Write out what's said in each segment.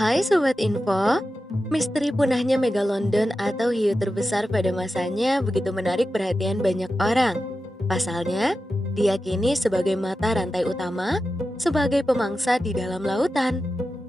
Hai Sobat Info, misteri punahnya Megalodon atau hiu terbesar pada masanya begitu menarik perhatian banyak orang. Pasalnya, diyakini sebagai mata rantai utama, sebagai pemangsa di dalam lautan.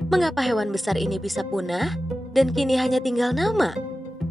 Mengapa hewan besar ini bisa punah dan kini hanya tinggal nama?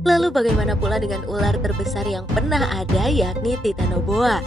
Lalu bagaimana pula dengan ular terbesar yang pernah ada yakni Titanoboa?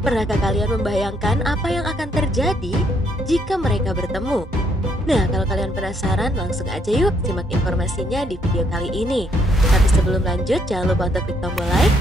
Pernahkah kalian membayangkan apa yang akan terjadi jika mereka bertemu? Nah, kalau kalian penasaran, langsung aja yuk simak informasinya di video kali ini. Tapi sebelum lanjut, jangan lupa untuk klik tombol like,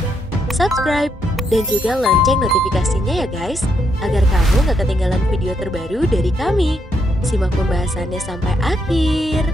subscribe, dan juga lonceng notifikasinya ya guys, agar kamu gak ketinggalan video terbaru dari kami. Simak pembahasannya sampai akhir.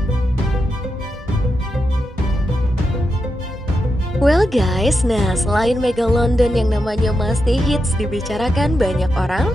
Well guys, nah selain Megalodon yang namanya masih hits dibicarakan banyak orang,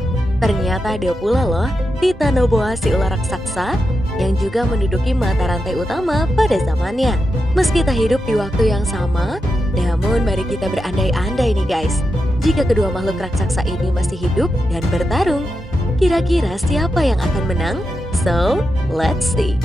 ternyata ada pula loh Titanoboa si ular raksasa yang juga menduduki mata rantai utama pada zamannya. Meski tak hidup di waktu yang sama, namun mari kita berandai-andai nih guys. Jika kedua makhluk raksasa ini masih hidup dan bertarung, kira-kira siapa yang akan menang? So, let's see.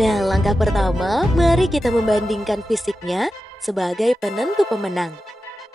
Nah, langkah pertama, mari kita membandingkan fisiknya sebagai penentu pemenang.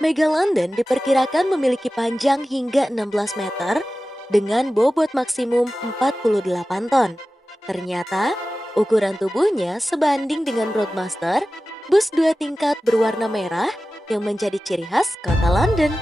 Megalodon diperkirakan memiliki panjang hingga 16 meter dengan bobot maksimum 48 ton. Ternyata, ukuran tubuhnya sebanding dengan Roadmaster, bus dua tingkat berwarna merah yang menjadi ciri khas kota London.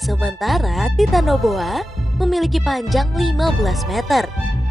Sementara Titanoboa memiliki panjang 15 meter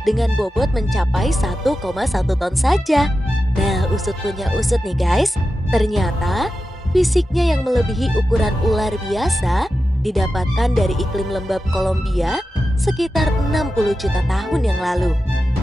dengan bobot mencapai 1,1 ton saja. Nah, usut punya usut nih guys, Ternyata, fisiknya yang melebihi ukuran ular biasa didapatkan dari iklim lembab Kolombia sekitar 60 juta tahun yang lalu.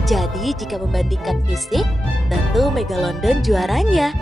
Jadi jika membandingkan fisik, tentu Megalodon juaranya.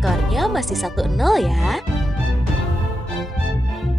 Skornya masih 1-0 ya.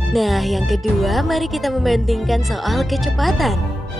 Nah, yang kedua, mari kita membandingkan soal kecepatan.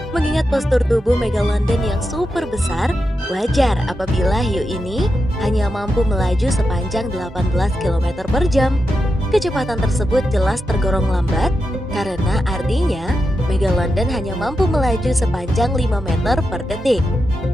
Mengingat postur tubuh Megalodon yang super besar, wajar apabila hiu ini hanya mampu melaju sepanjang 18 km per jam. Kecepatan tersebut jelas tergolong lambat karena artinya Megalodon hanya mampu melaju sepanjang 5 meter per detik.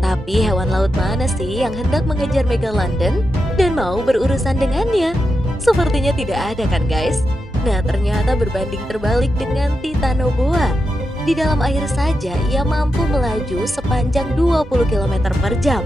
Tapi hewan laut mana sih yang hendak mengejar Megalodon dan mau berurusan dengannya? Sepertinya tidak ada kan guys? Nah ternyata berbanding terbalik dengan Titanoboa di dalam air saja ia mampu melaju sepanjang 20 km per jam.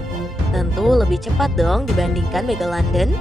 Tentu lebih cepat dong dibandingkan Megalodon.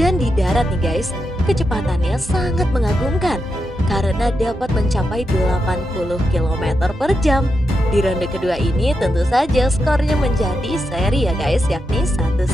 Dan di darat nih guys, kecepatannya sangat mengagumkan karena dapat mencapai 80 km per jam. Di ronde kedua ini tentu saja skornya menjadi seri ya guys, yakni 1-1.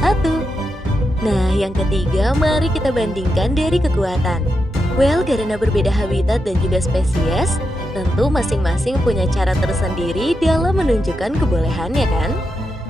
Nah, yang ketiga mari kita bandingkan dari kekuatan. Well, karena berbeda habitat dan juga spesies, tentu masing-masing punya cara tersendiri dalam menunjukkan kebolehannya kan?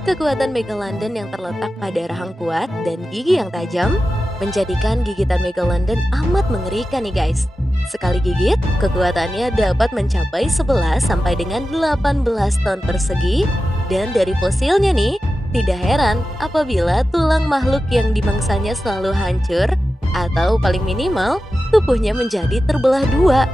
Kekuatan Megalodon yang terletak pada rahang kuat dan gigi yang tajam menjadikan gigitan Megalodon amat mengerikan nih guys. Sekali gigit, kekuatannya dapat mencapai 11 sampai dengan 18 ton persegi dan dari fosilnya nih, tidak heran apabila tulang makhluk yang dimangsanya selalu hancur atau paling minimal tubuhnya menjadi terbelah dua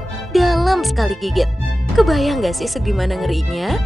dalam sekali gigit. Kebayang gak sih segimana ngerinya?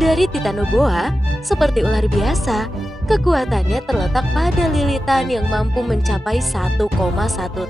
Dari Titanoboa, seperti ular biasa, kekuatannya terletak pada lilitan yang mampu mencapai 1,1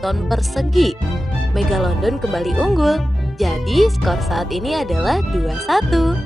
ton persegi. Megalodon kembali unggul, jadi skor saat ini adalah 2-1.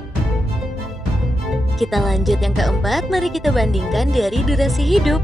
Kita lanjut yang keempat, mari kita bandingkan dari durasi hidup.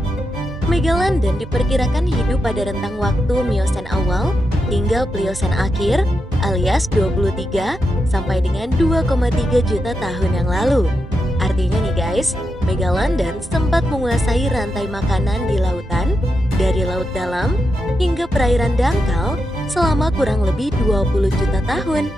Megalodon diperkirakan hidup pada rentang waktu Miosen awal hingga Pliosen akhir alias 23 sampai dengan 2,3 juta tahun yang lalu. Artinya nih guys, Megalodon sempat menguasai rantai makanan di lautan dari laut dalam hingga perairan dangkal selama kurang lebih 20 juta tahun.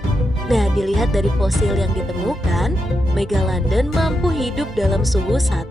Nah, dilihat dari fosil yang ditemukan, Megalodon mampu hidup dalam suhu 1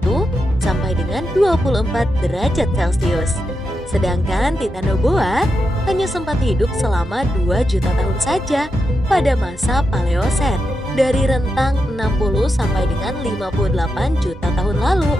sampai dengan 24 derajat Celcius. Sedangkan Titanoboa hanya sempat hidup selama 2 juta tahun saja pada masa Paleosen dari rentang 60 sampai dengan 58 juta tahun lalu.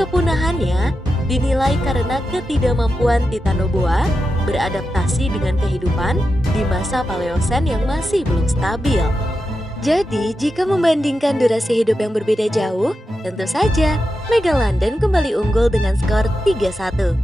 Kepunahannya dinilai karena ketidakmampuan Titanoboa beradaptasi dengan kehidupan di masa Paleosen yang masih belum stabil. Jadi, jika membandingkan durasi hidup yang berbeda jauh, tentu saja Mega London kembali unggul dengan skor 3-1.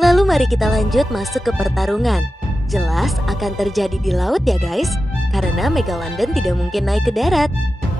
Lalu mari kita lanjut masuk ke pertarungan. Jelas akan terjadi di laut ya guys, karena Mega London tidak mungkin naik ke darat.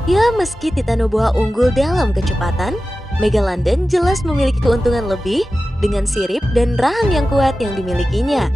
Ya meski Titanoboa unggul dalam kecepatan, Mega London jelas memiliki keuntungan lebih dengan sirip dan rahang yang kuat yang dimilikinya.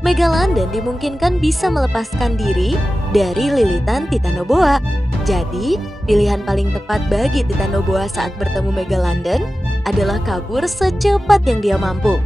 Mega London dimungkinkan bisa melepaskan diri dari lilitan Titanoboa jadi, pilihan paling tepat bagi Titanoboa saat bertemu Mega London adalah kabur secepat yang dia mampu.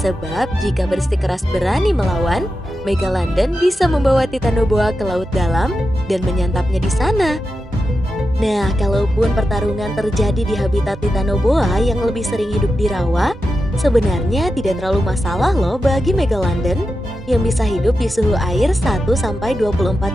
Sebab jika bersikeras berani melawan, Mega London bisa membawa Titanoboa ke laut dalam dan menyantapnya di sana. Nah, kalaupun pertarungan terjadi di habitat Titanoboa yang lebih sering hidup di rawa, sebenarnya tidak terlalu masalah loh bagi Mega London yang bisa hidup di suhu air 1-24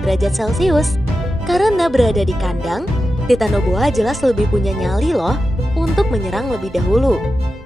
derajat Celcius. Karena berada di kandang, Titanoboa jelas lebih punya nyali loh untuk menyerang lebih dahulu.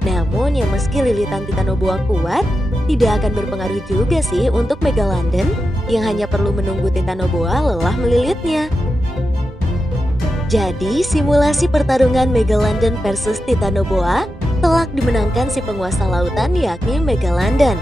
Namun yang meski lilitan Titanoboa kuat, tidak akan berpengaruh juga sih untuk Megalodon yang hanya perlu menunggu Titanoboa lelah melilitnya. Jadi, simulasi pertarungan Megalodon versus Titanoboa telak dimenangkan si penguasa lautan yakni Megalodon.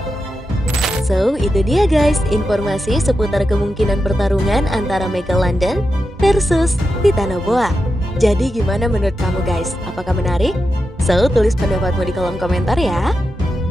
So, itu dia guys, informasi seputar kemungkinan pertarungan antara Mega London versus Titanoboa. Jadi gimana menurut kamu guys? Apakah menarik? So, tulis pendapatmu di kolom komentar ya.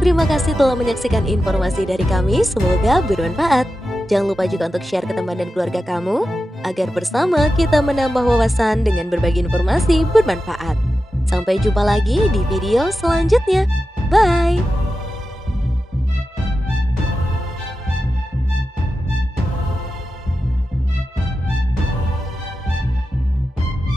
Terima kasih telah menyaksikan informasi dari kami, semoga bermanfaat. Jangan lupa juga untuk share ke teman dan keluarga kamu, agar bersama kita menambah wawasan dengan berbagi informasi bermanfaat. Sampai jumpa lagi di video selanjutnya. Bye!